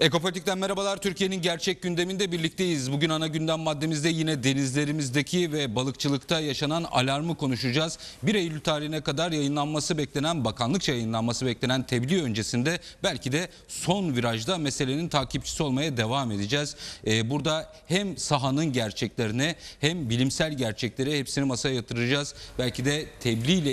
Ekopolitik'ten merhabalar. Türkiye'nin gerçek gündeminde birlikteyiz. Bugün ana gündem maddemizde yine denizlerimizdeki ve balıkçılıkta yaşanan alarmı konuşacağız. 1 Eylül tarihine kadar yayınlanması beklenen, bakanlıkça yayınlanması beklenen tebliğ öncesinde belki de son virajda meselenin takipçisi olmaya devam edeceğiz. Ee, burada hem sahanın gerçeklerine hem bilimsel gerçekleri hepsini masaya yatıracağız. Belki de tebliğ ile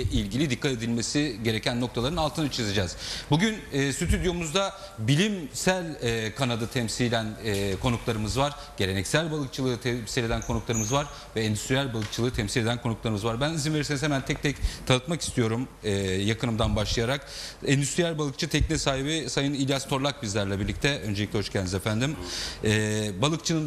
ilgili dikkat edilmesi gereken noktaların altını çizeceğiz. Bugün e, stüdyomuzda bilimsel e, kanadı temsilen e, konuklarımız var. Geleneksel balıkçılığı temsil eden konuklarımız var ve endüstriyel balıkçılığı temsil eden konuklarımız var. Ben izin verirseniz hemen tek tek tanıtmak istiyorum e, yakınımdan başlayarak. Endüstriyel balıkçı tekne sahibi Sayın İlyas Torlak bizlerle birlikte. Öncelikle hoş geldiniz efendim. E, balıkçının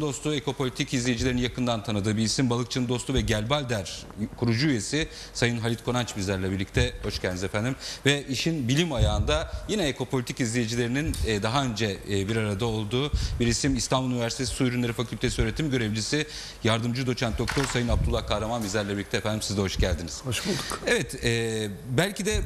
dostu, ekopolitik izleyicilerin yakından tanıdığı bir isim. Balıkçının dostu ve Gelbalder kurucu üyesi Sayın Halit Konanç bizlerle birlikte. Hoş geldiniz efendim. Ve işin bilim ayağında yine ekopolitik izleyicilerinin e, daha önce e, bir arada olduğu bir isim İstanbul Üniversitesi Su Ürünleri Fakültesi öğretim görevlisi yardımcı doçent doktor Sayın Abdullah Kahraman bizlerle birlikte efendim siz de hoş geldiniz. Hoş bulduk. Evet e, belki de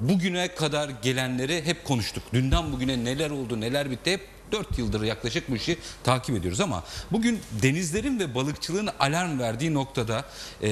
bugüne kadar gelenleri hep konuştuk. Dünden bugüne neler oldu neler bitti hep 4 yıldır yaklaşık bu işi takip ediyoruz ama bugün denizlerin ve balıkçılığın alarm verdiği noktada e,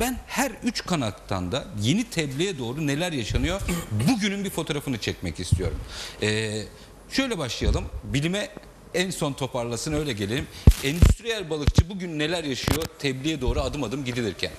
ben her üç kanattan da yeni tebliğe doğru neler yaşanıyor bugünün bir fotoğrafını çekmek istiyorum. E, şöyle başlayalım bilime en son toparlasın öyle gelelim. Endüstriyel balıkçı bugün neler yaşıyor tebliğe doğru adım adım gidilirken.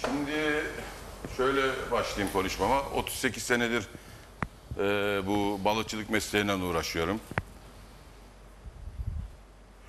Şimdi şöyle başlayayım konuşmama. 38 senedir e, bu balıkçılık mesleğiyle uğraşıyorum.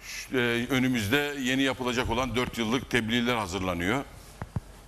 Ş- e, önümüzde yeni yapılacak olan 4 yıllık tebliğler hazırlanıyor.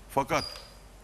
Fakat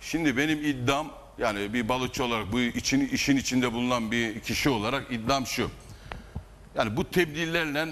şimdi benim iddiam yani bir balıkçı olarak bu için, işin içinde bulunan bir kişi olarak iddiam şu. Yani bu tebliğlerle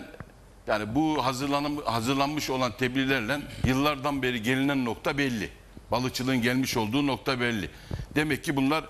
yani bu hazırlanım, hazırlanmış olan tebliğlerle yıllardan beri gelinen nokta belli. Balıkçılığın gelmiş olduğu nokta belli. Demek ki bunlar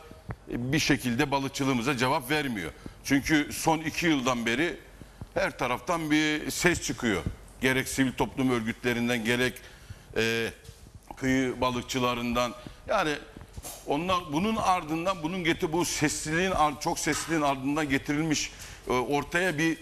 e, bir şekilde balıkçılığımıza cevap vermiyor. Çünkü son iki yıldan beri her taraftan bir ses çıkıyor. Gerek sivil toplum örgütlerinden gerek e, kıyı balıkçılarından yani onlar bunun ardından bunun getir bu sesliliğin çok sesliliğin ardından getirilmiş e, ortaya bir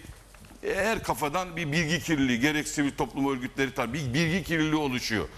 her kafadan bir bilgi kirliliği gerek sivil toplum örgütleri tabii bir bilgi kirliliği oluşuyor.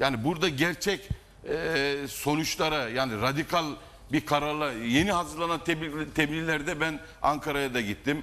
Yani burada gerçek e, sonuçlara yani radikal bir kararla yeni hazırlanan tebliğ- tebliğlerde ben Ankara'ya da gittim.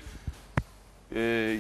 E,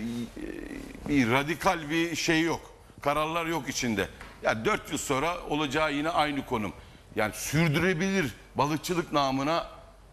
bir radikal bir şey yok. Kararlar yok içinde. Yani 4 yıl sonra olacağı yine aynı konum. Yani sürdürebilir balıkçılık namına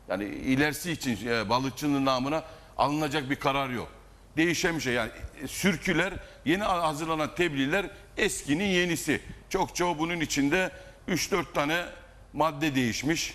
yani ilerisi için e, balıkçının namına alınacak bir karar yok. Değişen bir şey yani e, sürküler yeni hazırlanan tebliğler eskinin yenisi. Çok çoğu bunun içinde 3-4 tane madde değişmiş.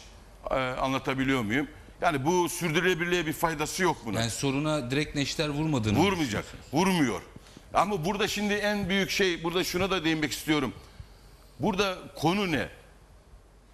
E, anlatabiliyor muyum? Yani bu sürdürülebilirliğe bir faydası yok bunun. Yani soruna direkt neşter vurmadığını Vurmayacak. Vurmuyor. Ama burada şimdi en büyük şey burada şuna da değinmek istiyorum. Burada konu ne?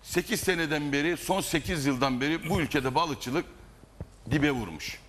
8 seneden beri son 8 yıldan beri bu ülkede balıkçılık dibe vurmuş.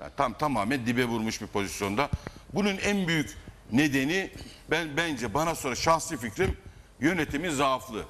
Yani tam tamamen dibe vurmuş bir pozisyonda. Bunun en büyük nedeni ben bence bana sonra şahsi fikrim yönetimin zaaflığı.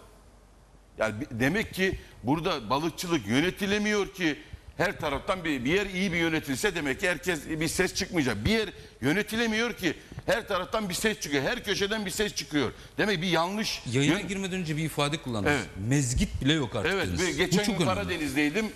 Yani demek ki burada balıkçılık yönetilemiyor ki her taraftan bir, bir yer iyi bir yönetilse demek ki herkes bir ses çıkmayacak. Bir yer yönetilemiyor ki her taraftan bir ses çıkıyor. Her köşeden bir ses çıkıyor. Demek bir yanlış Yayına yön- girmeden önce bir ifade kullandınız. Evet. Mezgit bile yok artık. Evet dediniz. ve Bu geçen çok gün. Karadeniz'deydim.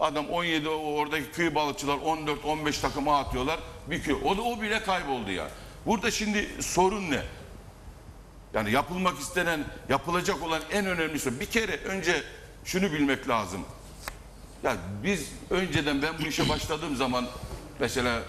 Adam 17 o- oradaki kıyı balıkçılar 14-15 takıma atıyorlar. Bir köy. O, da- o bile kayboldu ya. Burada şimdi sorun ne? Yani yapılmak istenen, yapılacak olan en önemli sorun. Bir kere önce şunu bilmek lazım. Ya biz önceden ben bu işe başladığım zaman mesela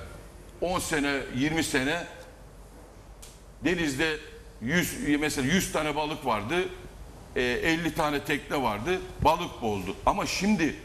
10 sene, 20 sene denizde 100 mesela 100 tane balık vardı. e, 50 tane tekne vardı. Balık boldu. Ama şimdi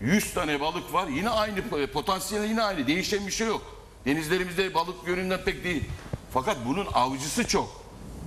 100 tane balık var. Yine aynı e, potansiyel yine aynı. Değişen bir şey yok. Denizlerimizde balık yönünden pek değil. Fakat bunun avcısı çok.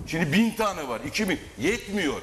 Şimdi bin tane var. 2000 yetmiyor.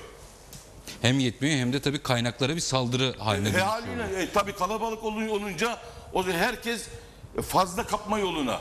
Hem yetmiyor hem de tabii kaynaklara bir saldırı haline E, dönüşüyor. haliyle e, tabii kalabalık olu- olunca o herkes fazla kapma yoluna e,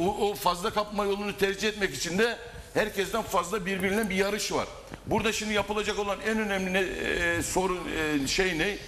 o, o fazla kapma yolunu tercih etmek için de herkesten fazla birbirine bir yarış var. Burada şimdi yapılacak olan en önemli ne, e, sorun e, şey ne?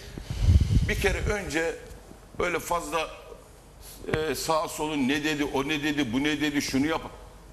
Bir kere önce böyle fazla e, sağ solun ne dedi, o ne dedi, bu ne dedi, şunu yap.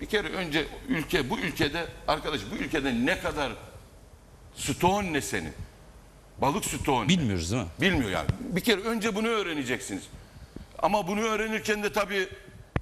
Bir kere önce ülke, bu ülkede arkadaş bu ülkede ne kadar stoğun ne senin? Balık stoğun? Bilmiyoruz değil mi? Bilmiyor yani. Bir kere önce bunu öğreneceksiniz. Ama bunu öğrenirken de tabii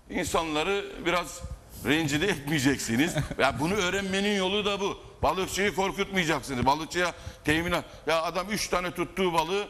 insanları biraz rencide etmeyeceksiniz. ya bunu öğrenmenin yolu da bu. Balıkçıyı korkutmayacaksınız. Balıkçıya teminat. Ya adam üç tane tuttuğu balığı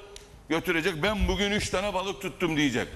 götürecek. Ben bugün üç tane balık tuttum diyecek.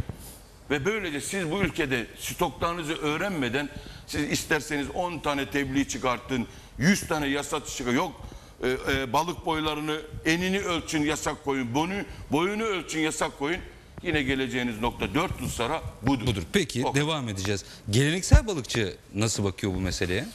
Ve böylece siz bu ülkede stoklarınızı öğrenmeden siz isterseniz 10 tane tebliğ çıkartın, 100 tane yasa çıkar. Yok e, e, balık boylarını enini ölçün yasak koyun, boyunu, boyunu ölçün yasak koyun. Yine geleceğiniz nokta 4 yıl sonra budur. Budur. Peki O- devam edeceğiz. Geleneksel balıkçı nasıl bakıyor bu meseleye?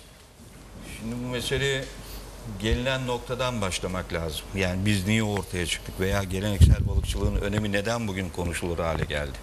Şimdi bu mesele gelinen noktadan başlamak lazım. Yani biz niye ortaya çıktık veya geleneksel balıkçılığın önemi neden bugün konuşulur hale geldi?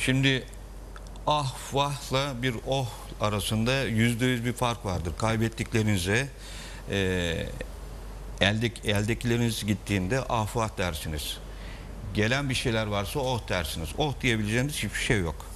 Şimdi ah vahla bir oh arasında yüzde yüz bir fark vardır. Kaybettiklerinize eee eldeki, eldekileriniz gittiğinde ah vah dersiniz. Gelen bir şeyler varsa oh dersiniz. Oh diyebileceğiniz hiçbir şey yok.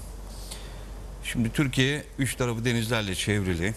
Şimdi Türkiye üç tarafı denizlerle çevrili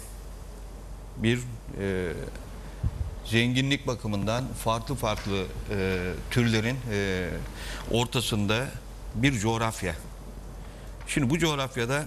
bir e, zenginlik bakımından farklı farklı e, türlerin e, ortasında bir coğrafya. Şimdi bu coğrafyada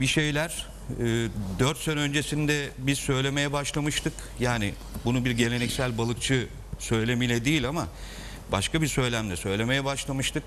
bir şeyler e, 4 sene öncesinde biz söylemeye başlamıştık. Yani bunu bir geleneksel balıkçı söylemiyle değil ama başka bir söylemle söylemeye başlamıştık.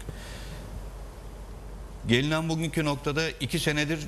Gelinen bugünkü noktada iki senedir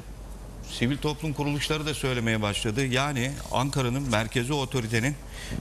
sivil toplum kuruluşları da söylemeye başladı. Yani Ankara'nın merkezi otoritenin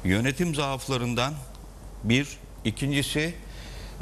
yönetim zaaflarından bir, ikincisi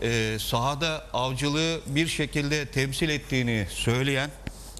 e, sahada avcılığı bir şekilde temsil ettiğini söyleyen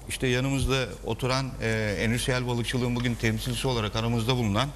işte yanımızda oturan e, endüstriyel balıkçılığın bugün temsilcisi olarak aramızda bulunan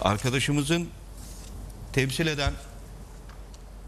arkadaşımızın temsil eden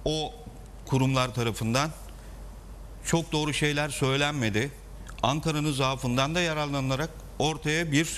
o kurumlar tarafından çok doğru şeyler söylenmedi. Ankara'nın zaafından da yararlanarak ortaya bir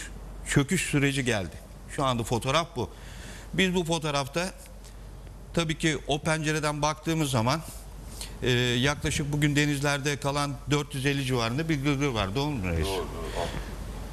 çöküş süreci geldi. Şu anda fotoğraf bu. Biz bu fotoğrafta tabii ki o pencereden baktığımız zaman e, yaklaşık bugün denizlerde kalan 450 civarında bir gırgır var. Doğru mu reis?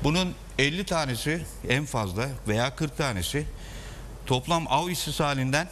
Bunun 50 tanesi en fazla veya 40 tanesi toplam av istisalinden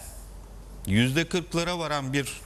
yüzde 40'lara varan bir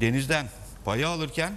denizden payı alırken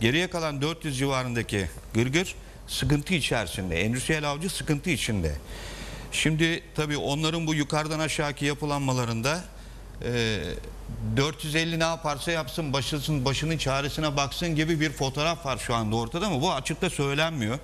geriye kalan 400 civarındaki gırgır sıkıntı içerisinde. Endüstriyel avcı sıkıntı içinde. Şimdi tabii onların bu yukarıdan aşağıki yapılanmalarında e, 450 ne yaparsa yapsın başısın, başının çaresine baksın gibi bir fotoğraf var şu anda ortada ama bu açıkta söylenmiyor.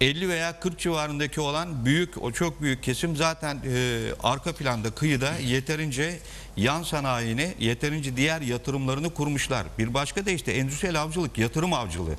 50 veya 40 civarındaki olan büyük o çok büyük kesim zaten e, arka planda kıyıda yeterince yan sanayini yeterince diğer yatırımlarını kurmuşlar. Bir başka da işte endüstriyel avcılık yatırım avcılığı.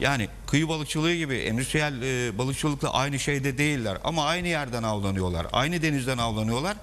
Yani kıyı balıkçılığı gibi endüstriyel e, balıkçılıkla aynı şeyde değiller ama aynı yerden avlanıyorlar. Aynı denizden avlanıyorlar.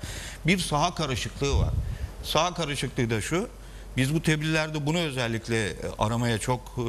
Bir saha karışıklığı var. Saha karışıklığı da şu. Biz bu tebliğlerde bunu özellikle e, aramaya çok e,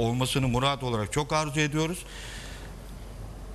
olmasını murat olarak çok arzu ediyoruz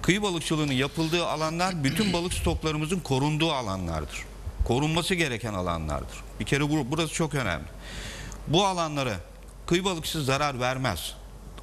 kıyı balıkçılığının yapıldığı alanlar bütün balık stoklarımızın korunduğu alanlardır. Korunması gereken alanlardır. Bir kere bu, burası çok önemli. Bu alanlara kıyı balıkçısı zarar vermez.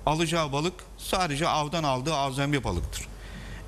Alacağı balık sadece avdan aldığı azemli balıktır.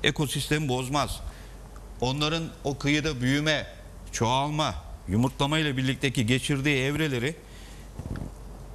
Ekosistemi bozmaz. Onların o kıyıda büyüme, çoğalma, yumurtlama ile birlikteki geçirdiği evreleri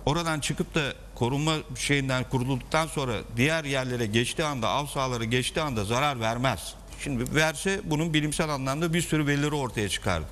oradan çıkıp da korunma şeyinden kurulduktan sonra diğer yerlere geçtiği anda av sahaları geçtiği anda zarar vermez. Şimdi verse bunun bilimsel anlamda bir sürü verileri ortaya çıkardı.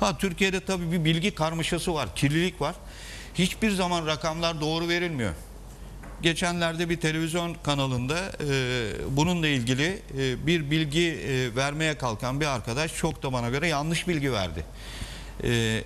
Ha Türkiye'de tabii bir bilgi karmaşası var, kirlilik var. Hiçbir zaman rakamlar doğru verilmiyor. Geçenlerde bir televizyon kanalında e, bununla ilgili e, bir bilgi e, vermeye kalkan bir arkadaş çok da bana göre yanlış bilgi verdi. E,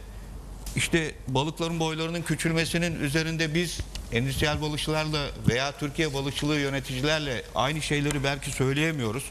işte balıkların boylarının küçülmesinin üzerinde biz endüstriyel balıkçılarla veya Türkiye balıkçılığı yöneticilerle aynı şeyleri belki söyleyemiyoruz.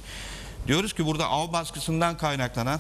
Diyoruz ki burada av baskısından kaynaklanan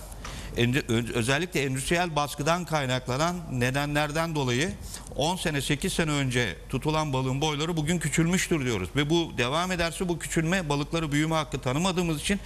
özellikle endüstriyel baskıdan kaynaklanan nedenlerden dolayı 10 sene 8 sene önce tutulan balığın boyları bugün küçülmüştür diyoruz. Ve bu devam ederse bu küçülme balıkları büyüme hakkı tanımadığımız için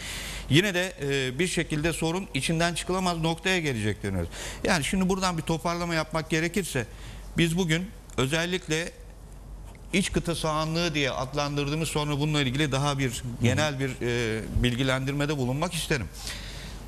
yine de e, bir şekilde sorun içinden çıkılamaz noktaya gelecek deniyoruz. Yani şimdi buradan bir toparlama yapmak gerekirse biz bugün özellikle iç kıta sahanlığı diye adlandırdığımız sonra bununla ilgili daha bir genel bir e, bilgilendirmede bulunmak isterim.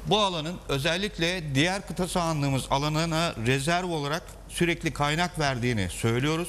Bu alanın özellikle diğer kıta sahanlığımız alanına rezerv olarak sürekli kaynak verdiğini söylüyoruz.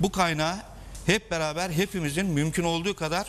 Bu kaynağı hep beraber hepimizin mümkün olduğu kadar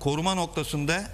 koruma noktasında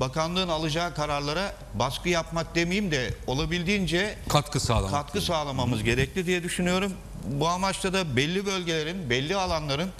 bakanlığın alacağı kararlara baskı yapmak demeyeyim de olabildiğince Katkı sağlamak. katkı sağlamamız gerekli diye düşünüyorum. Bu amaçla da belli bölgelerin, belli alanların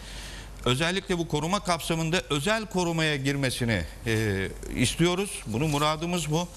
özellikle bu koruma kapsamında özel korumaya girmesini e, istiyoruz. Bunu muradımız bu.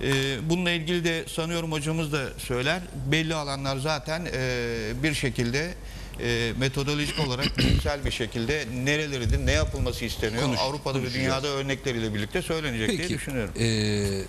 E, bununla ilgili de sanıyorum hocamız da söyler. Belli alanlar zaten e, bir şekilde e, metodolojik olarak bilimsel bir şekilde nereleridir, ne yapılması isteniyor Konuş- Avrupa'da ve dünyada örnekleriyle birlikte söylenecek diye Peki. düşünüyorum. eee,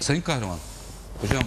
Sayın Kahraman, hocam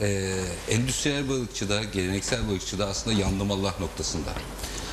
eee endüstriyel balıkçıda, geleneksel balıkçıda aslında yandım Allah noktasında.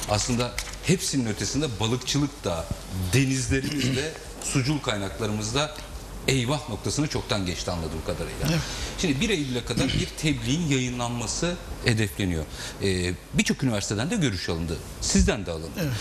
Aslında hepsinin ötesinde balıkçılık da, denizlerimizde, sucul kaynaklarımızda eyvah noktasını çoktan geçti anladığım kadarıyla. Şimdi 1 Eylül'e kadar bir tebliğin yayınlanması hedefleniyor. Eee, Birçok üniversiteden de görüş alındı. Sizden de alındı.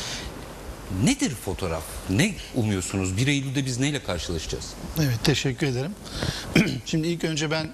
Nedir fotoğraf? Ne umuyorsunuz? 1 Eylül'de biz neyle karşılaşacağız? Evet teşekkür ederim. Şimdi ilk önce ben e,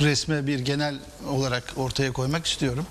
resme bir genel olarak ortaya koymak istiyorum.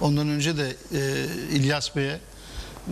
Ondan önce de e, İlyas Bey'e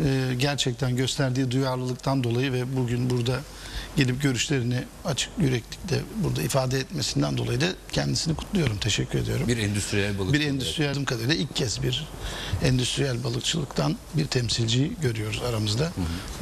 e, gerçekten gösterdiği duyarlılıktan dolayı ve bugün burada gelip görüşlerini açık yüreklikle burada ifade etmesinden dolayı da kendisini kutluyorum. Teşekkür ediyorum. Bir endüstriyel balıkçı. Bir endüstriyel adım kadarıyla ilk kez bir endüstriyel balıkçılıktan bir temsilciyi görüyoruz aramızda.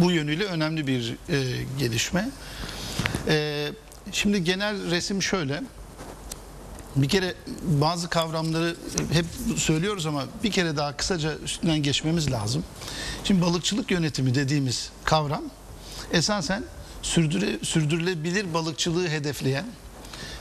Bu yönüyle önemli bir e, gelişme. E, şimdi genel resim şöyle. Bir kere bazı kavramları hep söylüyoruz ama bir kere daha kısaca üstünden geçmemiz lazım. Şimdi balıkçılık yönetimi dediğimiz kavram esasen sürdüre, sürdürülebilir balıkçılığı hedefleyen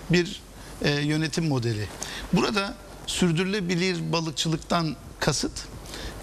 bir e, yönetim modeli. Burada sürdürülebilir balıkçılıktan kasıt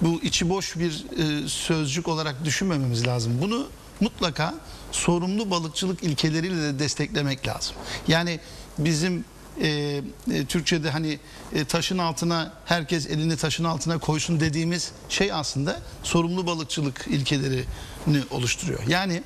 bu içi boş bir e, sözcük olarak düşünmememiz lazım. Bunu mutlaka sorumlu balıkçılık ilkeleriyle de desteklemek lazım. Yani bizim e, e, Türkçe'de hani e, taşın altına herkes elini taşın altına koysun dediğimiz şey aslında sorumlu balıkçılık ilkelerini oluşturuyor. Yani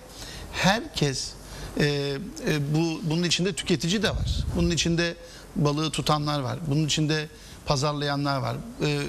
herkes e, e, bu bunun içinde tüketici de var. Bunun içinde balığı tutanlar var. Bunun içinde pazarlayanlar var. E, e,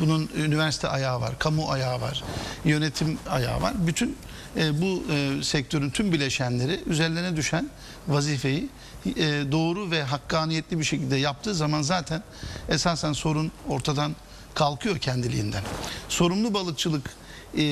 bunun üniversite ayağı var, kamu ayağı var, yönetim ayağı var. Bütün e, bu e, sektörün tüm bileşenleri üzerlerine düşen vazifeyi e, doğru ve hakkaniyetli bir şekilde yaptığı zaman zaten esasen sorun ortadan kalkıyor kendiliğinden. Sorumlu balıkçılık e, e,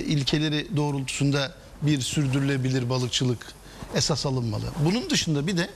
ilkeleri doğrultusunda bir sürdürülebilir balıkçılık esas alınmalı. Bunun dışında bir de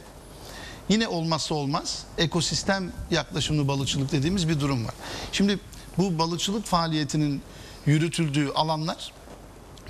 yine olmazsa olmaz ekosistem yaklaşımlı balıkçılık dediğimiz bir durum var. Şimdi bu balıkçılık faaliyetinin yürütüldüğü alanlar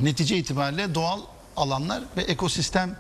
netice itibariyle doğal alanlar ve ekosistem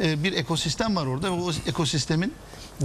e, bir ekosistem var orada ve o ekosistemin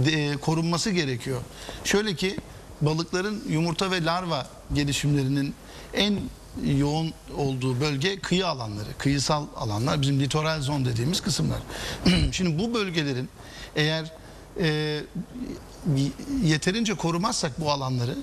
e, korunması gerekiyor. Şöyle ki balıkların yumurta ve larva gelişimlerinin en yoğun olduğu bölge kıyı alanları, kıyısal alanlar, bizim litoral zon dediğimiz kısımlar. Şimdi bu bölgelerin eğer e, yeterince korumazsak bu alanları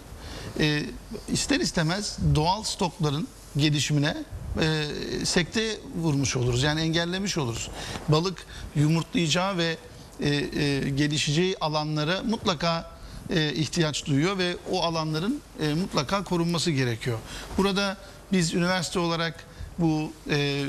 e, ister istemez doğal stokların gelişimine e, sekte vurmuş oluruz. Yani engellemiş oluruz. Balık yumurtlayacağı ve e, e, gelişeceği alanlara mutlaka e, ihtiyaç duyuyor ve o alanların e, mutlaka korunması gerekiyor. Burada biz üniversite olarak bu e,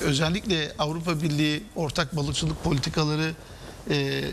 özellikle Avrupa Birliği ortak balıkçılık politikaları e,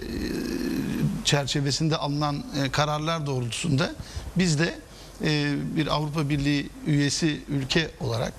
çerçevesinde alınan e, kararlar doğrultusunda biz de e, bir Avrupa Birliği üyesi ülke olarak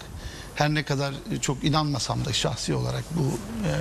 her ne kadar çok inanmasam da şahsi olarak bu e,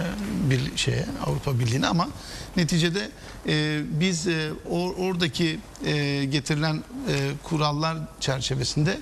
bir şeye Avrupa Birliği'ne ama neticede e, biz e, or- oradaki e, getirilen e, kurallar çerçevesinde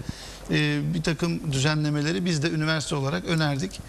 e, bir takım düzenlemeleri biz de üniversite olarak önerdik.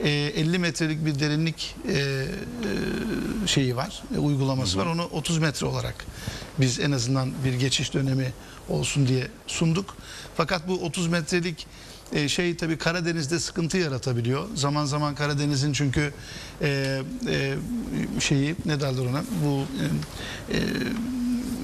E, 50 metrelik bir derinlik e, e, şeyi var, e, uygulaması var. Onu 30 metre olarak biz en azından bir geçiş dönemi olsun diye sunduk. Fakat bu 30 metrelik e, şey tabii Karadeniz'de sıkıntı yaratabiliyor. Zaman zaman Karadeniz'in çünkü e, e, şeyi ne derler ona bu e, e,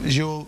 jeo,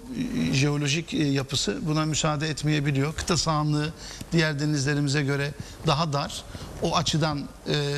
jeolojik e, yapısı buna müsaade etmeyebiliyor. Kıta sahanlığı diğer denizlerimize göre daha dar. O açıdan e,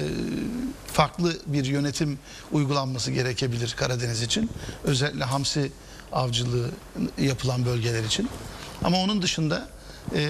farklı bir yönetim uygulanması gerekebilir Karadeniz için. Özellikle hamsi avcılığı yapılan bölgeler için. Ama onun dışında e,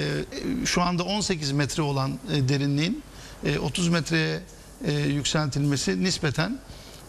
şu anda 18 metre olan e, derinliğin e, 30 metreye e, yükseltilmesi nispeten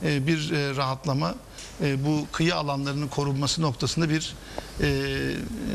e, bir e, rahatlama e, bu kıyı alanlarının korunması noktasında bir e,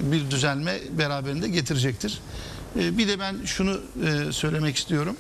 bir düzelme beraberinde getirecektir. E, bir de ben şunu söylemek istiyorum.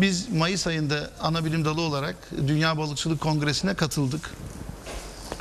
Biz Mayıs ayında ana bilim dalı olarak Dünya Balıkçılık Kongresi'ne katıldık.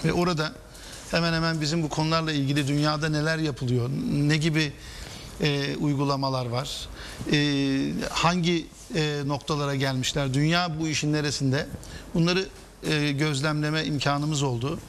Ve orada hemen hemen bizim bu konularla ilgili dünyada neler yapılıyor, ne gibi e, uygulamalar var, e, hangi e, noktalara gelmişler, dünya bu işin neresinde bunları e, gözlemleme imkanımız oldu.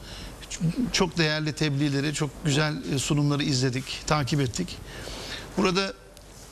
Çok değerli tebliğleri, çok güzel e, sunumları izledik, takip ettik. Burada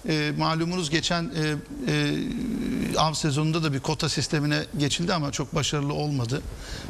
e, malumunuz geçen e, e, av sezonunda da bir kota sistemine geçildi ama çok başarılı olmadı.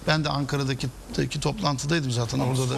Ben de Ankara'daki daki toplantıdaydım zaten orada da.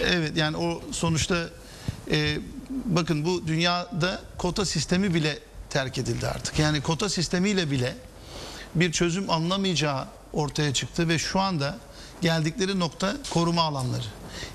Evet yani o sonuçta e, bakın bu dünyada kota sistemi bile terk edildi artık. Yani kota sistemiyle bile bir çözüm anlamayacağı ortaya çıktı ve şu anda geldikleri nokta koruma alanları.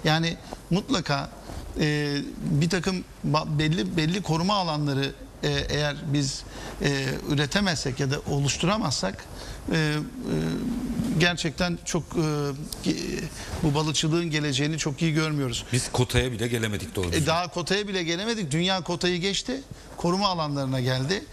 Yani mutlaka e, bir takım belli belli koruma alanları e, eğer biz e, üretemezsek ya da oluşturamazsak e, e, gerçekten çok e, bu balıkçılığın geleceğini çok iyi görmüyoruz. Biz kotaya bile gelemedik doğru. E, daha kotaya bile gelemedik. Dünya kotayı geçti. Koruma alanlarına geldi.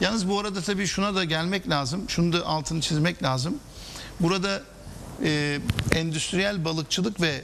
Yalnız bu arada tabii şuna da gelmek lazım. Şunu da altını çizmek lazım. Burada e, endüstriyel balıkçılık ve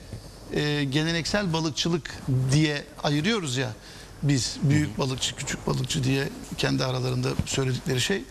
e, geleneksel balıkçılık diye ayırıyoruz ya. Biz büyük balıkçı, küçük balıkçı diye kendi aralarında söyledikleri şey.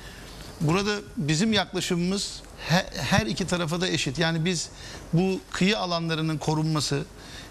Burada bizim yaklaşımımız he- her iki tarafa da eşit. Yani biz bu kıyı alanlarının korunması,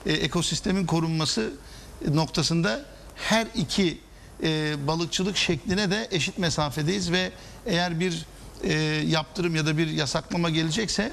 e, ekosistemin korunması noktasında her iki e, balıkçılık şekline de eşit mesafedeyiz ve eğer bir e, yaptırım ya da bir yasaklama gelecekse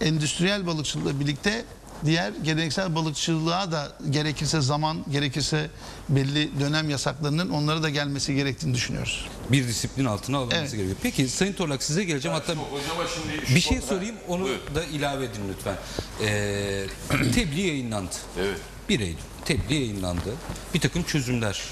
endüstriyel balıkçılıkla birlikte diğer geleneksel balıkçılığa da gerekirse zaman gerekirse belli dönem yasaklarının onlara da gelmesi gerektiğini düşünüyoruz. Bir disiplin altına alınması Evet. gerekiyor. Peki Sayın Torlak size geleceğim. Hatta Hocama şimdi bir şey konuda- sorayım onu Buyur. da ilave edin lütfen. Ee, tebliğ yayınlandı. Evet. 1 Eylül tebliğ yayınlandı. Bir takım çözümler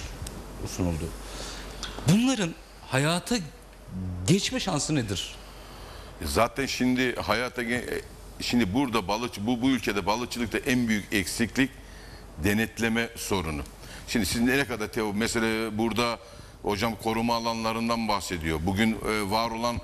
sunuldu. Bunların hayata geçme şansı nedir? Zaten şimdi hayata ge- şimdi burada balıkçı bu bu ülkede balıkçılıkta en büyük eksiklik denetleme sorunu. Şimdi siz ne kadar teo mesela burada hocam koruma alanlarından bahsediyor. Bugün e, var olan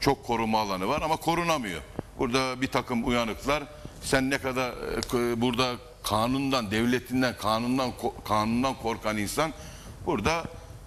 çok koruma alanı var ama korunamıyor. Burada bir takım uyanıklar sen ne kadar e, burada kanundan, devletinden, kanundan kanundan korkan insan burada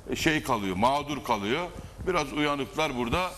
e, şey kalıyor, mağdur kalıyor. Biraz uyanıklar burada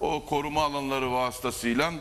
o koruma alanları vasıtasıyla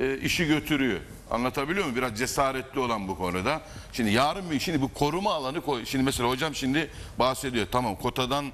e, işi götürüyor. Anlatabiliyor muyum? Biraz cesaretli olan bu konuda. Şimdi yarın bir şimdi bu koruma alanı koy. Şimdi mesela hocam şimdi bahsediyor. Tamam kotadan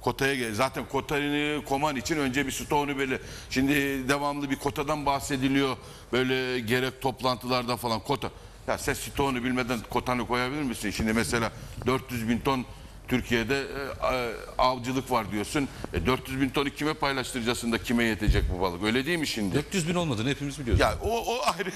kotaya gel. Zaten kotanı koman için önce bir stoğunu belli. Şimdi devamlı bir kotadan bahsediliyor. Böyle gerek toplantılarda falan kota. Ya sen stoğunu bilmeden kotanı koyabilir misin? Şimdi mesela 400 bin ton Türkiye'de e, e, avcılık var diyorsun. E, 400 bin tonu kime paylaştıracaksın da kime yetecek bu balık? Öyle değil mi şimdi? 400 bin olmadığını hepimiz biliyoruz. Ya o, o ayrı.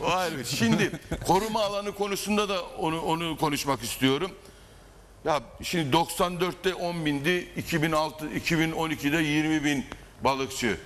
o ayrı. Şimdi koruma alanı konusunda da onu onu konuşmak istiyorum. Ya şimdi 94'te 10 bindi, 2006 2012'de 20 bin balıkçı.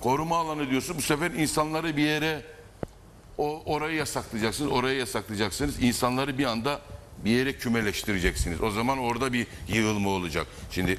Koruma alanı diyorsun. Bu sefer insanları bir yere o orayı yasaklayacaksınız, orayı yasaklayacaksınız. İnsanları bir anda bir yere kümeleştireceksiniz. O zaman orada bir yığılma olacak. Şimdi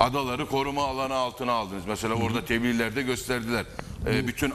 adaları koruma alanı altına aldınız. Mesela orada tebliğlerde gösterdiler. Ee, bütün e,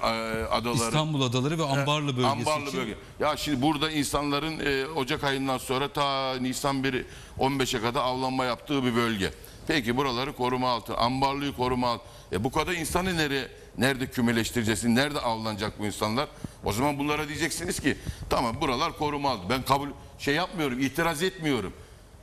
adaları İstanbul Adaları ve Ambarlı bölgesi Ambarlı için bölge. Ya şimdi burada insanların e, Ocak ayından sonra ta Nisan 1 15'e kadar avlanma yaptığı bir bölge. Peki buraları koruma altı, ambarlıyı koruma altı. E bu kadar insanı nereye nerede kümeleştireceksin? Nerede avlanacak bu insanlar? O zaman bunlara diyeceksiniz ki tamam buralar koruma altı. Ben kabul şey yapmıyorum, itiraz etmiyorum.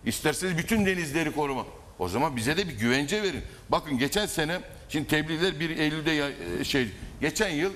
İsterseniz bütün denizleri koruma. O zaman bize de bir güvence verin. Bakın geçen sene şimdi tebliğler 1 Eylül'de ya- e, şey geçen yıl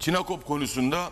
Çinakop konusunda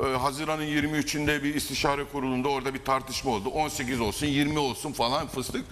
Ee, Haziran'ın 23'ünde bir istişare kurulunda orada bir tartışma oldu. 18 olsun 20 olsun falan fıstık.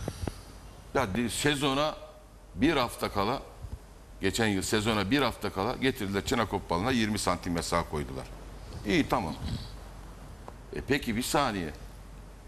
Ya sezona bir hafta kala geçen yıl sezona bir hafta kala getirdiler Çinakop balına 20 santim mesafe koydular. İyi tamam. E peki bir saniye.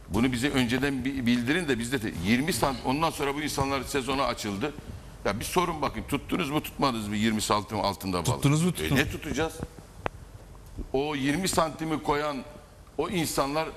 Bunu bize önceden bi- bildirin de bizde de 20 santim ondan sonra bu insanlar sezona açıldı. Ya bir sorun bakayım tuttunuz mu tutmadınız mı 20 santim altında balık? Tuttunuz mu, E tuttunuz. ne tutacağız? O 20 santimi koyan o insanlar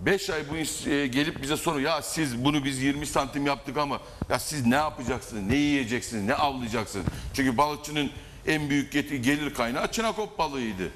5 ay bu e, gelip bize soruyor ya siz bunu biz 20 santim yaptık ama ya siz ne yapacaksınız? Ne yiyeceksiniz? Ne avlayacaksınız? Çünkü balıkçının en büyük gelir kaynağı çinakop balığıydı.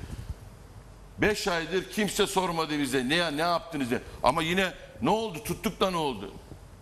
5 aydır kimse sormadı bize ne ne yaptınız diye. Ama yine ne oldu tuttuk da ne oldu?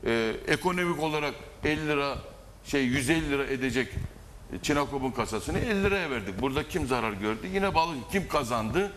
Ee, ekonomik olarak 50 lira şey 150 lira edecek Çinakop'un kasasını 50 liraya verdik. Burada kim zarar gördü? Yine balık kim kazandı?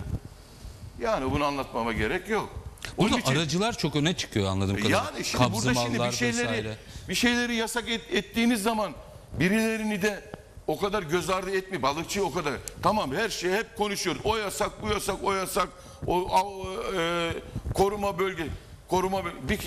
Yani bunu anlatmama gerek yok. Onun Burada için- aracılar çok öne çıkıyor anladığım kadarıyla. yani şimdi burada şimdi bir şeyleri vesaire. bir şeyleri yasak et- ettiğiniz zaman birilerini de o kadar göz ardı etme balıkçı o kadar. Tamam her şey hep konuşuyoruz. O yasak, bu yasak, o yasak. O av- e, koruma bölge koruma bir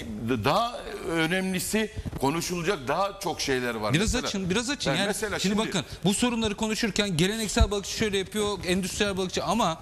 daha önemlisi konuşulacak daha çok şeyler var. Biraz Mesela- açın, biraz açın. Yani Yani mesela şimdi, şimdi- bakın bu sorunları konuşurken geleneksel balıkçı şöyle yapıyor, endüstriyel balıkçı ama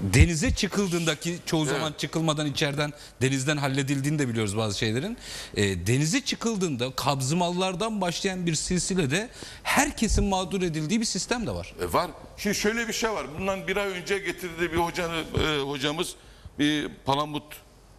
denize çıkıldığında ki çoğu zaman çıkılmadan içeriden denizden halledildiğini de biliyoruz bazı şeylerin. E, denize çıkıldığında kabzımallardan başlayan bir silsilede herkesin mağdur edildiği bir sistem de var. E, var. Şimdi şöyle bir şey var. Bundan bir ay önce getirdiği bir hocanı, e, hocamız bir palamut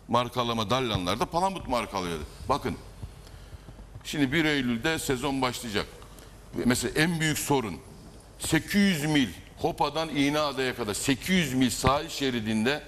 markalama dallanlarda palamut markalıyordu. Bakın. Şimdi 1 Eylül'de sezon başlayacak. Mesela en büyük sorun 800 mil Hopa'dan İğneada'ya kadar 800 mil sahil şeridinde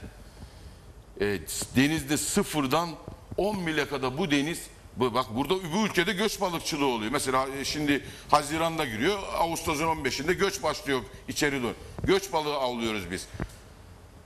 e, denizde sıfırdan 10 mile kadar bu deniz bak burada bu ülkede göç balıkçılığı oluyor. Mesela e, şimdi Haziran'da giriyor. Ağustos'un 15'inde göç başlıyor içeri doğru. Göç balığı avlıyoruz biz.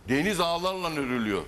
Deniz ağlarla örülüyor.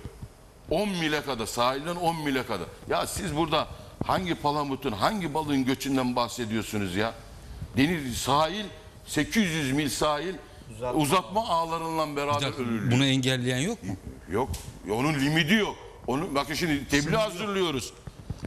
10 mile kadar sahilden 10 mile kadar. Ya siz burada hangi palamutun hangi balığın göçünden bahsediyorsunuz ya? Deniz sahil 800 mil sahil uzatma, ağlarıyla Bir beraber dakika, örülüyor. Bunu engelleyen yok mu? Yok. Onun limiti yok. Onu bakın şimdi tebliğ hazırlıyoruz.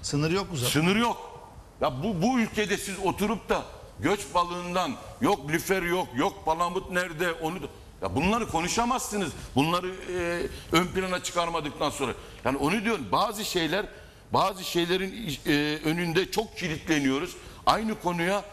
Sınır yok uzak. Sınır yok. Ya bu bu ülkede siz oturup da göç balığından yok lüfer yok, yok palamut nerede onu da ya bunları konuşamazsınız. Bunları e, ön plana çıkarmadıktan sonra. Yani onu diyorum bazı şeyler bazı şeylerin e, önünde çok kilitleniyoruz. Aynı konuya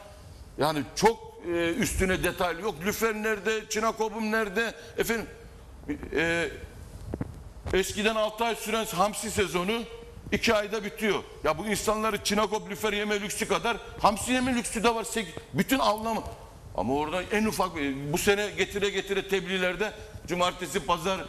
yani çok e, üstüne detaylı yok. Lüfer nerede? Çinakopum nerede? Efendim e, Eskiden 6 ay süren hamsi sezonu 2 ayda bitiyor. Ya bu insanları çinakop lüfer yeme lüksü kadar hamsi yeme lüksü de var. Bütün avlama. Ama orada en ufak bu sene getire getire tebliğlerde cumartesi pazar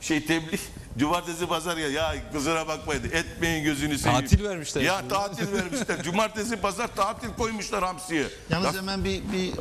şey tebliğ cumartesi pazar ya ya kusura bakmayın etmeyin gözünü seveyim. Tatil vermişler. Ya tatil vermişler. cumartesi pazar tatil koymuşlar hamsiye. Yalnız Ya- hemen bir, bir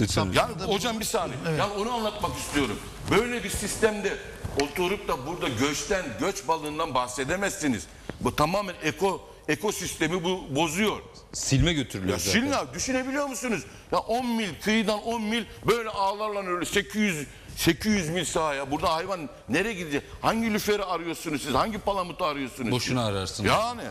Lütfen. ya hocam bir saniye. Yani onu anlatmak istiyorum. Böyle bir sistemde oturup da burada göçten, göç balığından bahsedemezsiniz. Bu tamamen eko ekosistemi bu bozuyor. Silme götürülüyor Ya zaten. şimdi abi düşünebiliyor musunuz? Ya 10 mil kıyıdan 10 mil böyle ağlarla öyle 800 800 mil sahaya. Burada hayvan nereye gidecek? Hangi lüferi arıyorsunuz siz? Hangi palamutu arıyorsunuz? Boşuna siz? ararsınız. Yani.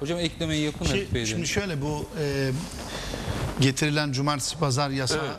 Hocam eklemeyi yapın. Şey, Halit Bey şimdi şöyle bu e, getirilen cumartesi pazar yasağı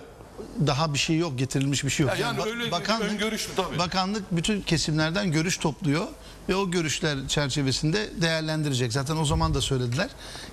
daha bir şey yok getirilmiş bir şey yok. Ya yani öyle öngörüşlü tabii. Bakanlık bütün kesimlerden görüş topluyor ve o görüşler çerçevesinde değerlendirecek. Zaten o zaman da söylediler.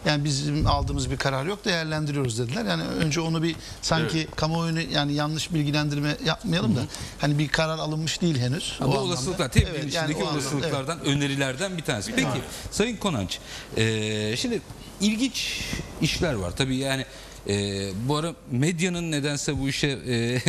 Yani bizim aldığımız bir karar yok değerlendiriyoruz dediler. Yani önce onu bir sanki kamuoyunu yani yanlış bilgilendirme yapmayalım da hani bir karar alınmış değil henüz. Ha, bu anlamda. olasılıklar, tedbirin Evet, yani içindeki anlamda, olasılıklardan, önerilerden bir tanesi. Peki Sayın Konanç, e, şimdi ilginç işler var. Tabii yani e, bu ara medyanın nedense bu işe e,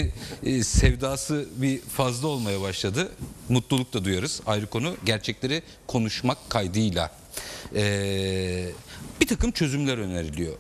e, sevdası bir fazla olmaya başladı. Mutluluk da duyarız. Ayrı konu gerçekleri konuşmak kaydıyla. E, bir takım çözümler öneriliyor.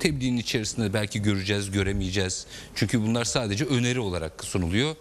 Tebliğin içerisinde belki göreceğiz, göremeyeceğiz. Çünkü bunlar sadece öneri olarak sunuluyor.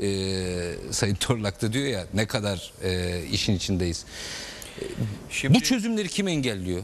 Ee, Sayın Torlak da diyor ya ne kadar e, işin içindeyiz. Şimdi, Bu çözümleri kim engelliyor?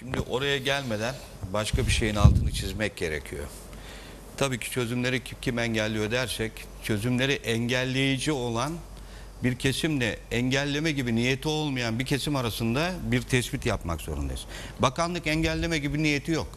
Şimdi oraya gelmeden başka bir şeyin altını çizmek gerekiyor. Tabii ki çözümleri kim, engelliyor dersek çözümleri engelleyici olan bir kesimle engelleme gibi niyeti olmayan bir kesim arasında bir tespit yapmak zorundayız. Bakanlık engelleme gibi niyeti yok.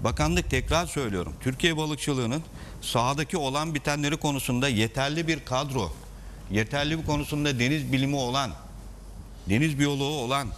Bakanlık tekrar söylüyorum. Türkiye balıkçılığının sahadaki olan bitenleri konusunda yeterli bir kadro, yeterli bir konusunda deniz bilimi olan, deniz biyoloğu olan,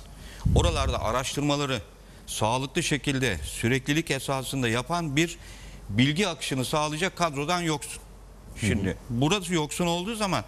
oralarda araştırmaları sağlıklı şekilde süreklilik esasında yapan bir bilgi akışını sağlayacak kadrodan yoksun. Şimdi burası yoksun olduğu zaman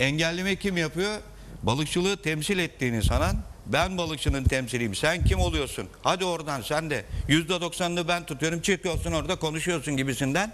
engelleme kim yapıyor? Balıkçılığı temsil ettiğini sanan ben balıkçının temsiliyim. Sen kim oluyorsun? Hadi oradan sen de yüzde doksanını ben tutuyorum. Çıkıyorsun orada konuşuyorsun gibisinden.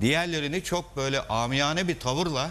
Diğerlerini çok böyle amiyane bir tavırla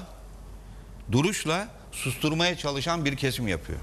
duruşla susturmaya çalışan bir kesim yapıyor.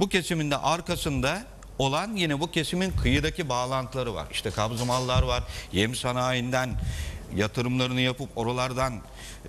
Bu kesimin de arkasında olan yine bu kesimin kıyıdaki bağlantıları var. İşte kabzımallar var. Yem sanayinden yatırımlarını yapıp oralardan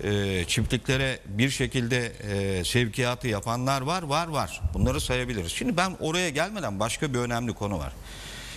e, çiftliklere bir şekilde e, sevkiyatı yapanlar var, var, var. Bunları sayabiliriz. Şimdi ben oraya gelmeden başka bir önemli konu var.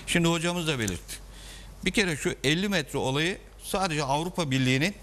Şimdi hocamız da belirtti. Bir kere şu 50 metre olayı sadece Avrupa Birliği'nin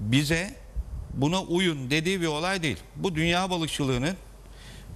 bize buna uyun dediği bir olay değil. Bu dünya balıkçılığının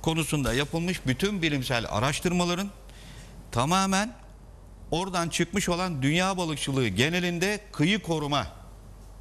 konusunda yapılmış bütün bilimsel araştırmaların tamamen oradan çıkmış olan dünya balıkçılığı genelinde kıyı koruma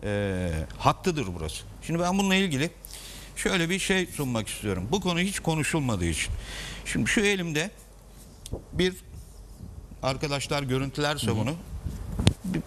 e, hattıdır burası. Şimdi ben bununla ilgili şöyle bir şey sunmak istiyorum. Bu konu hiç konuşulmadığı için. Şimdi şu elimde bir arkadaşlar görüntülerse bunu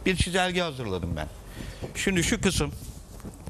bir, çizelge hazırladım ben. Şimdi şu kısım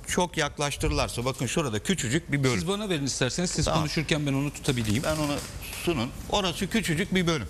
çok yaklaştırırlarsa bakın şurada küçücük bir bölüm. Siz bana verin isterseniz siz Tamam. konuşurken ben onu tutabileyim. Ben onu sunun. Orası küçücük bir bölüm.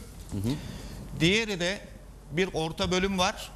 Diğeri de bir orta bölüm var.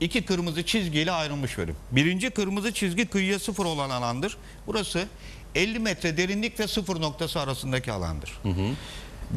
İki kırmızı çizgiyle ayrılmış bölüm. Birinci kırmızı çizgi kıyıya sıfır olan alandır. Burası 50 metre derinlik ve sıfır noktası arasındaki alandır.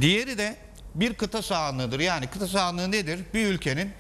Diğeri de bir kıta sahanlığıdır. Yani kıta sahanlığı nedir? Bir ülkenin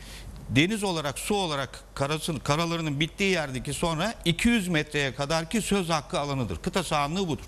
deniz olarak, su olarak karası, karalarının bittiği yerdeki sonra 200 metreye kadarki söz hakkı alanıdır. Kıta sahanlığı budur.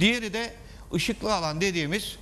Diğeri de ışıklı alan dediğimiz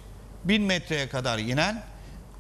1000 metreye kadar inen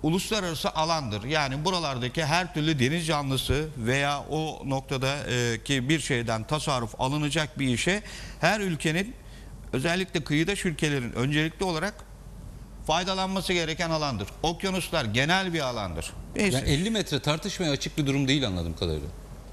uluslararası alandır. Yani buralardaki her türlü deniz canlısı veya o noktada e, ki bir şeyden tasarruf alınacak bir işe her ülkenin özellikle kıyıdaş ülkelerin öncelikli olarak faydalanması gereken alandır. Okyanuslar genel bir alandır. Neyse. Yani 50 metre tartışmaya açık bir durum değil anladığım kadarıyla.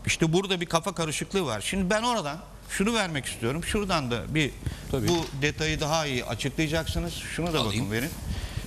İşte burada bir kafa karışıklığı var. Şimdi ben oradan şunu vermek istiyorum. Şuradan da bir Tabii. bu detayı daha iyi açıklayacaksınız. Şunu da Alayım. bakın verin.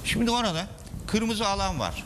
Şimdi orada kırmızı alan var.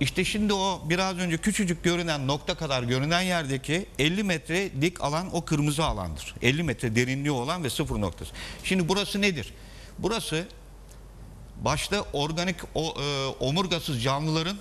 İşte şimdi o biraz önce küçücük görünen nokta kadar görünen yerdeki 50 metre dik alan o kırmızı alandır. 50 metre derinliği olan ve sıfır noktası. Şimdi burası nedir? Burası başta organik o, e, omurgasız canlıların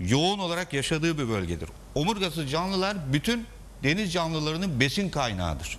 yoğun olarak yaşadığı bir bölgedir. Omurgasız canlılar bütün deniz canlılarının besin kaynağıdır.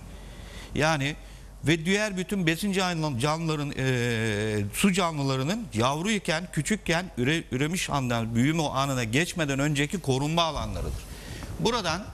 Yani ve diğer bütün besin canlı- canlıların e, su canlılarının yavruyken küçükken üre, üremiş andan büyüme anına geçmeden önceki korunma alanlarıdır. Buradan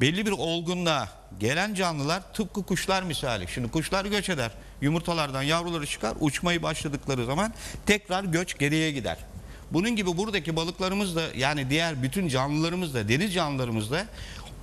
belli bir olgunluğa gelen canlılar tıpkı kuşlar misali. Şimdi kuşlar göç eder. Yumurtalardan yavruları çıkar. Uçmayı başladıkları zaman tekrar göç geriye gider. Bunun gibi buradaki balıklarımız da yani diğer bütün canlılarımız da deniz canlılarımız da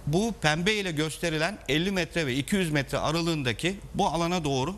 bu pembe ile gösterilen 50 metre ve 200 metre aralığındaki bu alana doğru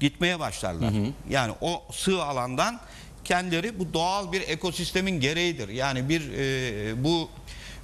gitmeye başlarlar. Yani o sığ alandan kendileri bu doğal bir ekosistemin gereğidir. Yani bir e, bu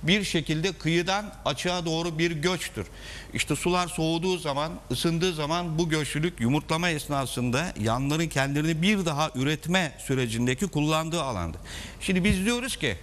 bir şekilde kıyıdan açığa doğru bir göçtür. İşte sular soğuduğu zaman, ısındığı zaman bu göçlülük yumurtlama esnasında yanların kendilerini bir daha üretme sürecindeki kullandığı alandır. Şimdi biz diyoruz ki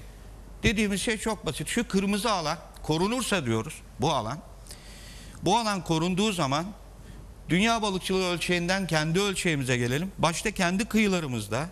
dediğimiz şey çok basit. Şu kırmızı alan korunursa diyoruz bu alan. Bu alan korunduğu zaman dünya balıkçılığı ölçeğinden kendi ölçeğimize gelelim. Başta kendi kıyılarımızda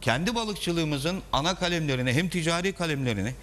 kendi balıkçılığımızın ana kalemlerini hem ticari kalemlerini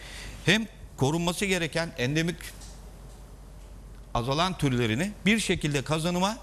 hem korunması gereken endemik azalan türlerini bir şekilde kazanıma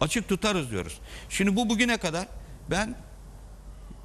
açık tutarız diyoruz. Şimdi bu bugüne kadar ben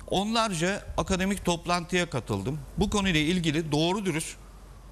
onlarca akademik toplantıya katıldım. Bu konuyla ilgili doğru dürüst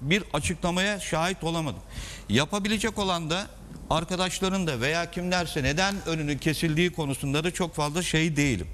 bir açıklamaya şahit olamadım. Yapabilecek olan da arkadaşların da veya kim derse neden önünün kesildiği konusunda da çok fazla şey değilim.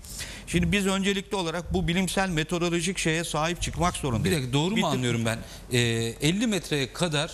Şimdi biz öncelikli olarak bu bilimsel metodolojik şeye sahip çıkmak Bir zorundayız. dakika doğru mu Bitir- anlıyorum ben? Ee, 50 metreye kadar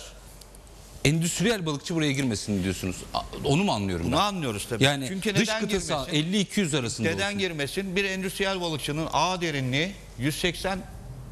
endüstriyel balıkçı buraya girmesin diyorsunuz. Onu mu anlıyorum Bunu ben? anlıyoruz tabii. Yani Çünkü dış neden kıtası girmesin? 50-200 arasında Neden olsun. girmesin? Bir endüstriyel balıkçının ağ derinliği 180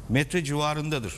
metre civarındadır.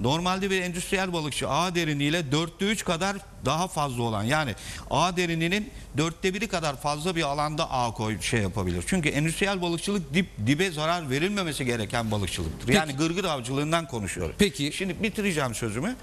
Normalde bir endüstriyel balıkçı ağ derinliğiyle dörtte üç kadar daha fazla olan yani ağ derinliğinin dörtte biri kadar fazla bir alanda ağ koy şey yapabilir. Çünkü endüstriyel balıkçılık dip dibe zarar verilmemesi gereken balıkçılıktır. Yani gırgır avcılığından konuşuyorum. Peki. Şimdi bitireceğim sözümü.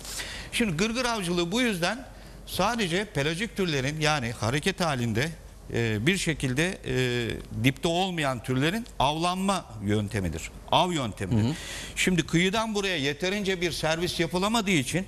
Şimdi gırgır avcılığı bu yüzden sadece pelajik türlerin yani hareket halinde e, bir şekilde e, dipte olmayan türlerin avlanma yöntemidir. Av yöntemidir. Şimdi kıyıdan buraya yeterince bir servis yapılamadığı için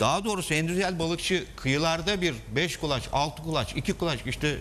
daha doğrusu endüstriyel balıkçı kıyılarda bir 5 kulaç, 6 kulaç, 2 kulaç işte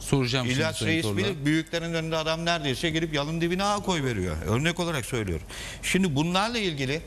Soracağım şimdi Sayın Reis bilir büyüklerin önünde adam neredeyse gelip yalın dibine ağ koy veriyor. Örnek olarak söylüyorum. Şimdi bunlarla ilgili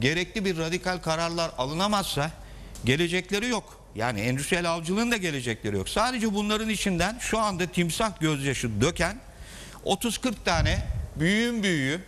gerekli bir radikal kararlar alınamazsa gelecekleri yok. Yani endüstriyel avcılığın da gelecekleri yok. Sadece bunların içinden şu anda timsah gözyaşı döken 30-40 tane büyüğün büyüğü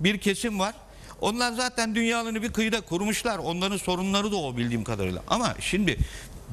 bir kesim var. Onlar zaten dünyalarını bir kıyıda kurmuşlar. Onların sorunları da o bildiğim kadarıyla. Ama şimdi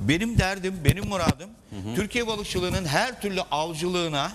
benim derdim, benim muradım Türkiye balıkçılığının her türlü avcılığına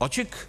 açık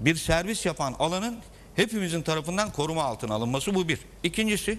bir servis yapan alanın hepimizin tarafından koruma altına alınması bu bir. İkincisi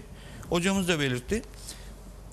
hocamız da belirtti.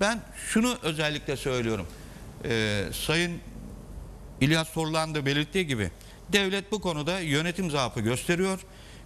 Ben şunu özellikle söylüyorum. Ee, Sayın İlyas Sorlan da belirttiği gibi devlet bu konuda yönetim zaafı gösteriyor.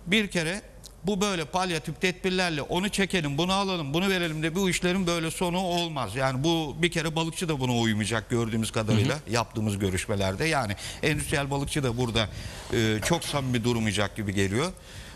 Bir kere bu böyle palyatif tedbirlerle onu çekelim, bunu alalım, bunu verelim de bu işlerin böyle sonu olmaz. Yani bu bir kere balıkçı da buna uymayacak gördüğümüz kadarıyla yaptığımız görüşmelerde. Yani endüstriyel balıkçı da burada e, çok samimi durmayacak gibi geliyor.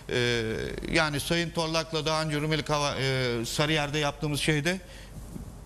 E, yani Sayın Torlak'la daha önce Rumeli Kava, e, Sarıyer'de yaptığımız şeyde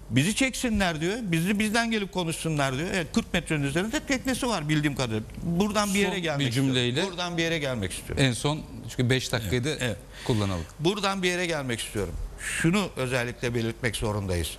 Bizi çeksinler diyor. Bizi bizden gelip konuşsunlar diyor. Evet 40 metrenin üzerinde teknesi var bildiğim kadarıyla. Buradan bir yere Son gelmek bir cümleyle- istiyorum. Buradan bir yere gelmek istiyorum. En son çünkü 5 dakikayı da evet. kullanalım. Buradan bir yere gelmek istiyorum. Şunu özellikle belirtmek zorundayız.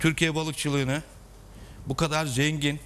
Türkiye balıkçılığını bu kadar zengin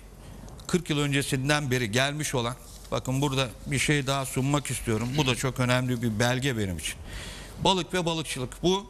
40 yıl öncesinden beri gelmiş olan bakın burada bir şey daha sunmak istiyorum. Bu da çok önemli bir belge benim için. Balık ve balıkçılık bu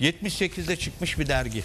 78'de çıkmış bir dergi.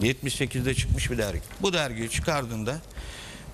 78'de çıkmış bir dergi. Bu dergiyi çıkardığında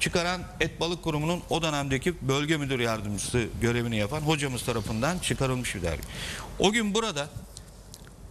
çıkaran Et Balık Kurumu'nun o dönemdeki bölge müdür yardımcısı görevini yapan hocamız tarafından çıkarılmış bir dergi. O gün burada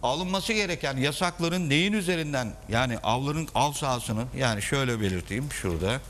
alınması gereken yasakların neyin üzerinden yani avların av sahasının yani şöyle belirteyim şurada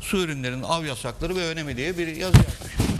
su ürünlerinin av yasakları ve önemi diye bir yazı yazmış.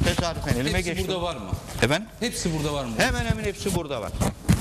Tesadüfen elime Hepsi geçti. burada var mı? Efendim? Hepsi burada var mı? Hemen hemen hepsi burada var.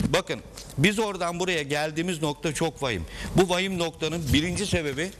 Bakın biz oradan buraya geldiğimiz nokta çok vahim. Bu vahim noktanın birinci sebebi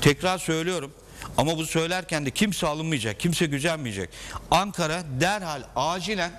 tekrar söylüyorum ama bu söylerken de kimse alınmayacak, kimse gücenmeyecek. Ankara derhal acilen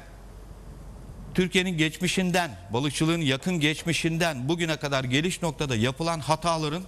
Türkiye'nin geçmişinden, balıkçılığın yakın geçmişinden bugüne kadar geliş noktada yapılan hataların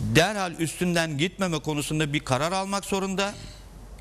derhal üstünden gitmeme konusunda bir karar almak zorunda.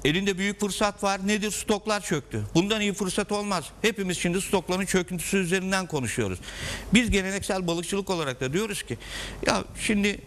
Elinde büyük fırsat var. Nedir? Stoklar çöktü. Bundan iyi fırsat olmaz. Hepimiz şimdi stokların çöküntüsü üzerinden konuşuyoruz. Biz geleneksel balıkçılık olarak da diyoruz ki ya şimdi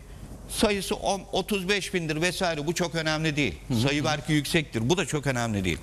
sayısı 10, 35 bindir vesaire bu çok önemli değil. Sayı belki yüksektir. Bu da çok önemli değil.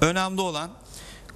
Önemli olan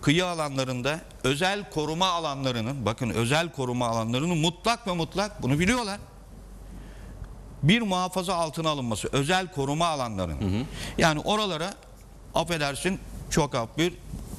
kıyı alanlarında özel koruma alanlarının bakın özel koruma alanlarının mutlak ve mutlak bunu biliyorlar bir muhafaza altına alınması özel koruma alanlarının. Yani oralara affedersin çok az bir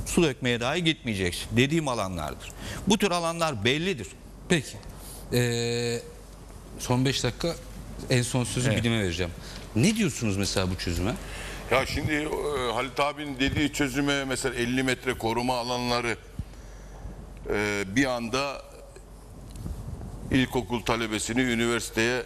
su dökmeye dahi gitmeyeceksin dediğim alanlardır. Bu tür alanlar bellidir. Peki. Ee, son 5 dakika en son sözü Evet. bilime vereceğim. Ne diyorsunuz mesela bu çözüme? Ya şimdi e, Halit abinin dediği çözüme mesela 50 metre koruma alanları e, bir anda ilkokul talebesini üniversiteye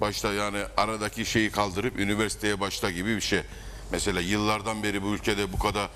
başta yani aradaki şeyi kaldırıp üniversiteye başta gibi bir şey. Mesela yıllardan beri bu ülkede bu kadar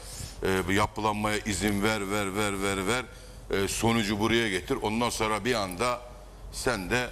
e, yapılanmaya izin ver ver ver ver ver E, sonucu buraya getir. Ondan sonra bir anda sen de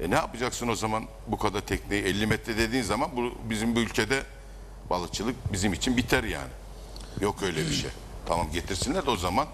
e, ne yapacaksın o zaman bu kadar tekneyi 50 metre dediğin zaman bu bizim bu ülkede balıkçılık bizim için biter yani. Yok öyle bir şey. Tamam getirsinler de o zaman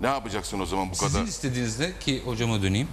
ne yapacaksın o zaman bu kadar? Sizin istediğinizde ki hocama döneyim.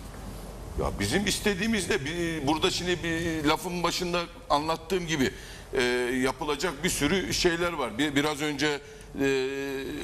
Ya bizim istediğimiz de bir, burada şimdi bir lafın başında anlattığım gibi e, yapılacak bir sürü şeyler var. Bir, biraz önce e,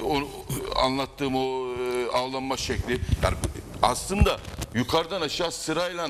o, anlattığım o e, avlanma şekli. Yani aslında yukarıdan aşağı sırayla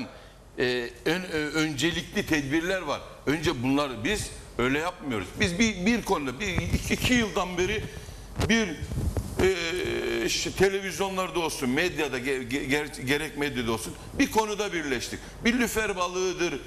e, ön- ö- öncelikli tedbirler var. Önce bunlar biz öyle yapmıyoruz. Biz bir, bir konuda bir iki, iki yıldan beri bir e, işte televizyonlarda olsun, medyada ge- ge- ger- gerek medyada olsun bir konuda birleştik. Bir lüfer balığıdır.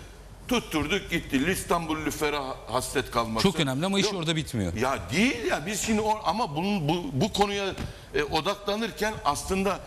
Tutturduk gitti. İstanbul lüfere ha- hasret kalması. Çok önemli ama iş Yok. orada bitmiyor. Ya değil ya biz şimdi o, ama bunun bu, bu konuya e, odaklanırken aslında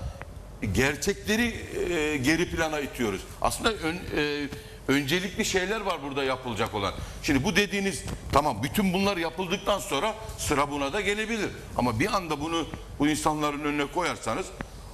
gerçekleri e, geri plana itiyoruz. Aslında ön, e, öncelikli şeyler var burada yapılacak olan. Şimdi bu dediğiniz tamam bütün bunlar yapıldıktan sonra sıra buna da gelebilir. Ama bir anda bunu bu insanların önüne koyarsanız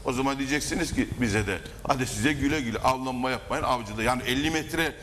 o zaman diyeceksiniz ki bize de hadi size güle güle avlanma yapmayın avcıda. Yani 50 metre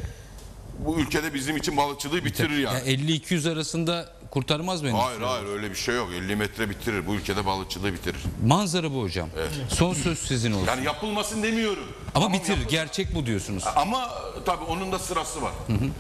bu ülkede bizim için balıkçılığı bitirir yani. Ya 50-200 arasında kurtarmaz mı? Hayır hayır öyle bir şey yok. 50 metre bitirir. Bu ülkede balıkçılığı bitirir. Manzara bu hocam. Son söz sizin olsun. Yani yapılmasın demiyorum. Ama Tamam, bitir. yapıl- Gerçek bu diyorsunuz. Ama tabii onun da sırası var.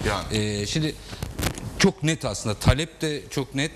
Yani Ee, şimdi çok net aslında. Talep de çok net.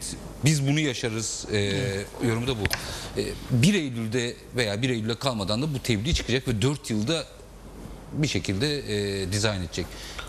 Biz bunu yaşarız. Ee, yorumu da bu. Ee, 1 Eylül'de veya 1 Eylül'de kalmadan da bu tebliğ çıkacak ve 4 yılda bir şekilde e, dizayn edecek.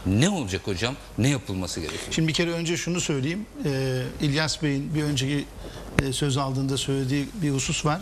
Ne olacak hocam? Ne yapılması gerekiyor? Şimdi bir kere önce şunu söyleyeyim. Ee, İlyas Bey'in bir önceki e, söz aldığında söylediği bir husus var.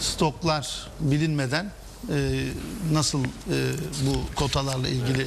Stoklar bilinmeden e, nasıl e, bu kotalarla ilgili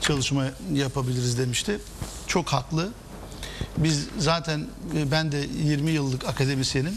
çalışma yapabiliriz demişti. Çok haklı. Biz zaten e, ben de 20 yıllık akademisyenim.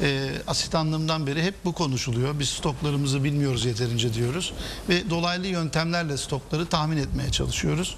E, asistanlığımdan beri hep bu konuşuluyor. Biz stoklarımızı bilmiyoruz yeterince diyoruz. Ve dolaylı yöntemlerle stokları tahmin etmeye çalışıyoruz.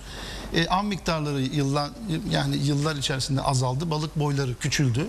E, av miktarları yıllar, yani yıllar içerisinde azaldı. Balık boyları küçüldü.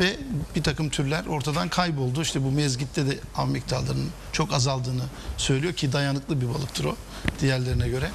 Ve bir takım türler ortadan kayboldu. İşte bu mezgitte de av miktarlarının çok azaldığını söylüyor ki dayanıklı bir balıktır o diğerlerine göre.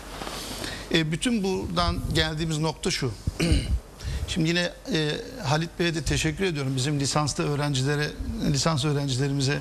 E, bütün buradan geldiğimiz nokta şu. Şimdi yine e, Halit Bey'e de teşekkür ediyorum. Bizim lisansta öğrencilere, lisans öğrencilerimize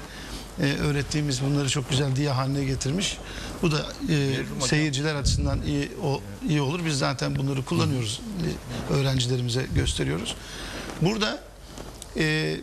e, öğrettiğimiz bunları çok güzel diye haline getirmiş. Bu da e, seyirciler açısından iyi o, iyi olur. Biz zaten bunları kullanıyoruz. e, Öğrencilerimize gösteriyoruz. Burada e,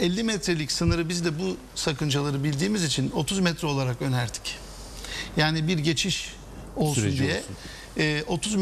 50 metrelik sınırı biz de bu sakıncaları bildiğimiz için 30 metre olarak önerdik. Yani bir geçiş olsun Süreci diye. olsun. E, 30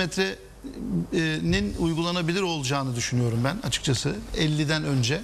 metrenin uygulanabilir olacağını düşünüyorum ben açıkçası 50'den önce.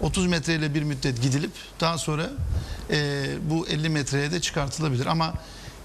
30 metreyle bir müddet gidilip daha sonra e, bu 50 metreye de çıkartılabilir. Ama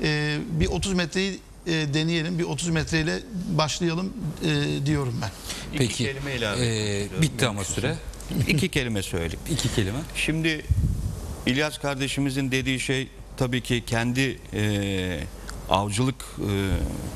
e, bir 30 metreyi e, deneyelim, bir 30 metreyle başlayalım e, diyorum ben. İki Peki. kelime ilave ediyorum. bitti ama süre. iki kelime söyleyeyim. İki kelime. Şimdi İlyas kardeşimizin dediği şey tabii ki kendi e, avcılık e,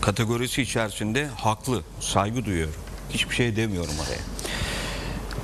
kategorisi içerisinde haklı, saygı duyuyorum. Hiçbir şey demiyorum oraya.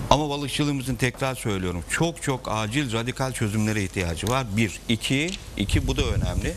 Ama balıkçılığımızın tekrar söylüyorum çok çok acil radikal çözümlere ihtiyacı var. Bir, iki, iki bu da önemli.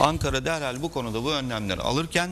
Ankara derhal bu konuda bu önlemleri alırken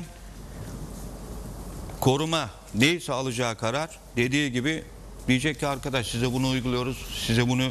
koruma neyse alacağı karar dediği gibi diyecek ki arkadaş size bunu uyguluyoruz size bunu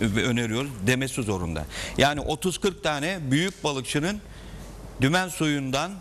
ö- öneriyoruz demesi zorunda. Yani 30-40 tane büyük balıkçının dümen suyundan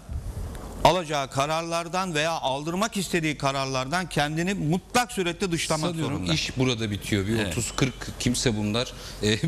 alacağı kararlardan veya aldırmak istediği kararlardan kendini mutlak surette dışlamak Sanıyorum zorunda. iş burada bitiyor. Bir Evet. 30-40 kimse bunlar. E,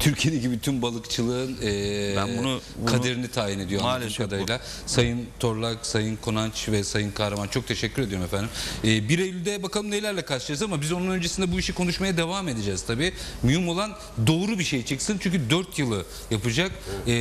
Türkiye'deki bütün balıkçılığın e, Ben bunu- bunu- kaderini tayin ediyor Maalesef bu. kadarıyla. Sayın Torlak, Sayın Konanç ve Sayın Kahraman çok teşekkür ediyorum efendim. E, 1 Eylül'de bakalım nelerle karşılayacağız ama biz onun öncesinde bu işi konuşmaya devam edeceğiz tabii. Mühim olan doğru bir şey çıksın. Çünkü 4 yılı yapacak. E,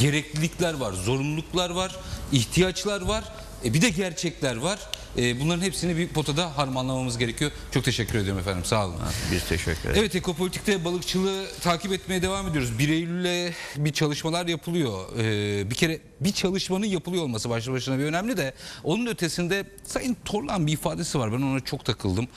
gereklilikler var, zorunluluklar var, ihtiyaçlar var. E, bir de gerçekler var. E, bunların hepsini bir potada harmanlamamız gerekiyor. Çok teşekkür ediyorum efendim. Sağ olun. Biz teşekkür ederiz. Evet Ekopolitik'te balıkçılığı takip etmeye devam ediyoruz. 1 Eylül'le bir çalışmalar yapılıyor. Ee, bir kere bir çalışmanın yapılıyor olması başlı başına bir önemli de onun ötesinde Sayın Torlan bir ifadesi var. Ben ona çok takıldım.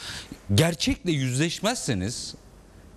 Gerçekle yüzleşmezseniz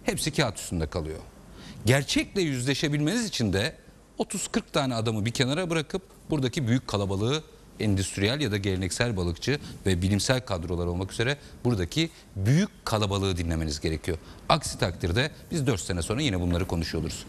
hepsi kağıt üstünde kalıyor. Gerçekle yüzleşebilmeniz için de 30-40 tane adamı bir kenara bırakıp buradaki büyük kalabalığı endüstriyel ya da geleneksel balıkçı ve bilimsel kadrolar olmak üzere buradaki büyük kalabalığı dinlemeniz gerekiyor. Aksi takdirde biz 4 sene sonra yine bunları konuşuyor oluruz.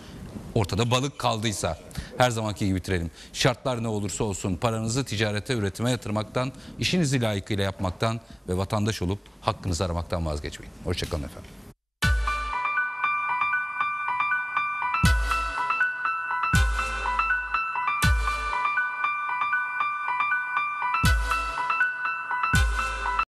Ortada balık kaldıysa her zamanki gibi bitirelim. Şartlar ne olursa olsun paranızı ticarete, üretime yatırmaktan, işinizi layıkıyla yapmaktan ve vatandaş olup hakkınızı aramaktan vazgeçmeyin. Hoşçakalın efendim.